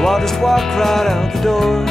So I'll just walk right out the door.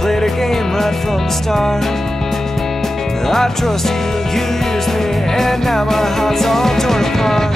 Played a game right from the start. I trust you, you used me, and now my heart's all torn apart.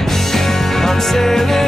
I'm sailing,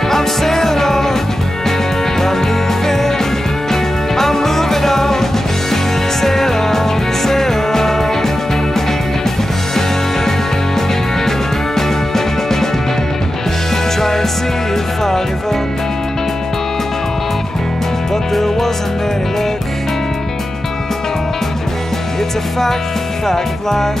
It's a fact, fact of life.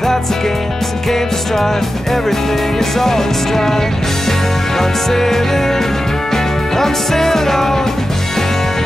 That's a game, it's a game to strive. Everything is all in strife. I'm sailing, I'm sailing on.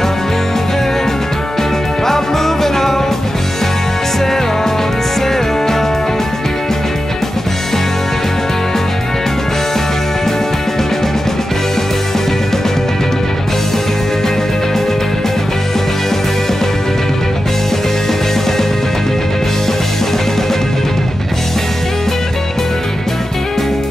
I'm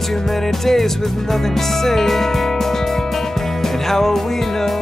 too many days with nothing to say. And how will we know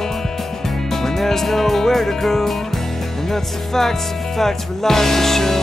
when there's nowhere to go? And that's the facts, the facts for life to show.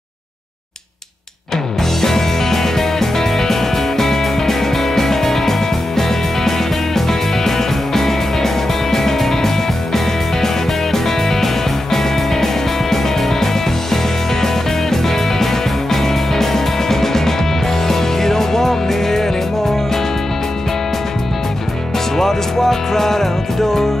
Walk right out the door.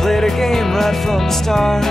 Played a game right from the start.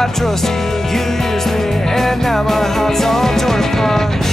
I trust you, you used me, and now my heart's all torn apart.